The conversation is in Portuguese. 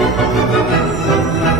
Música